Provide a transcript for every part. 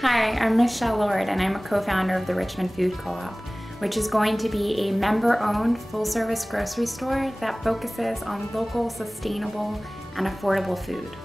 Hi, I'm Michele Lord and I'm a co-founder of the Richmond Food Co-op, which is going to be a member-owned full-service grocery store that focuses on local, sustainable, and affordable food.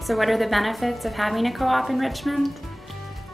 So what are the benefits of having a co-op in Richmond?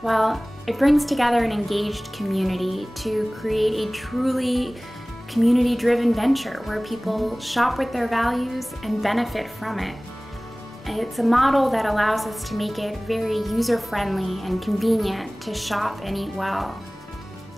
Well, it brings together an engaged community to create a truly community-driven venture where people shop with their values and benefit from it. It's a model that allows us to make it very user-friendly and convenient to shop and eat well.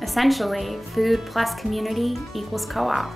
Essentially, food plus community equals co-op.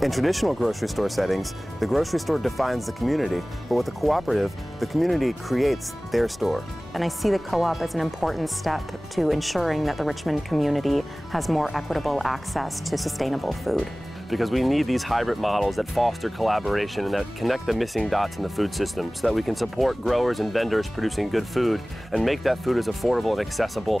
In traditional grocery store settings, the grocery store defines the community, but with a cooperative, the community creates their store. And I see the co-op as an important step to ensuring that the Richmond community has more equitable access to sustainable food. Because we need these hybrid models that foster collaboration and that connect the missing dots in the food system so that we can support growers and vendors producing good food and make that food as affordable and accessible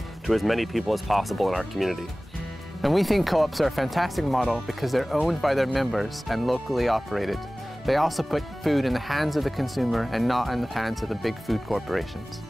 to as many people as possible in our community. And we think co-ops are a fantastic model because they're owned by their members and locally operated. They also put food in the hands of the consumer and not in the hands of the big food corporations.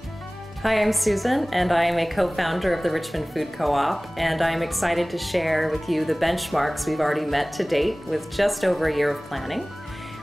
Hi, I'm Susan, and I am a co-founder of the Richmond Food Co-op, and I'm excited to share with you the benchmarks we've already met to date with just over a year of planning.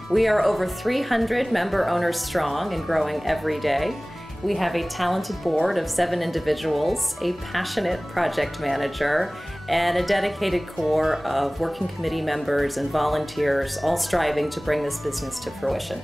We are over 300 member owners strong and growing every day. We have a talented board of seven individuals, a passionate project manager, and a dedicated core of working committee members and volunteers, all striving to bring this business to fruition.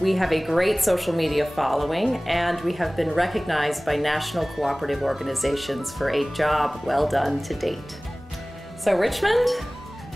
We have a great social media following, and we have been recognized by national cooperative organizations for a job well done to date. So, Richmond,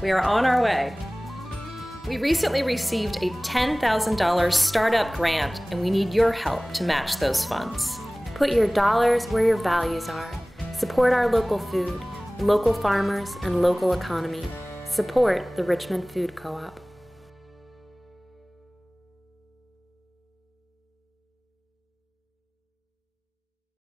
we are on our way. We recently received a $10,000 startup grant, and we need your help to match those funds. Put your dollars where your values are. Support our local food local farmers, and local economy. Support the Richmond Food Co-op.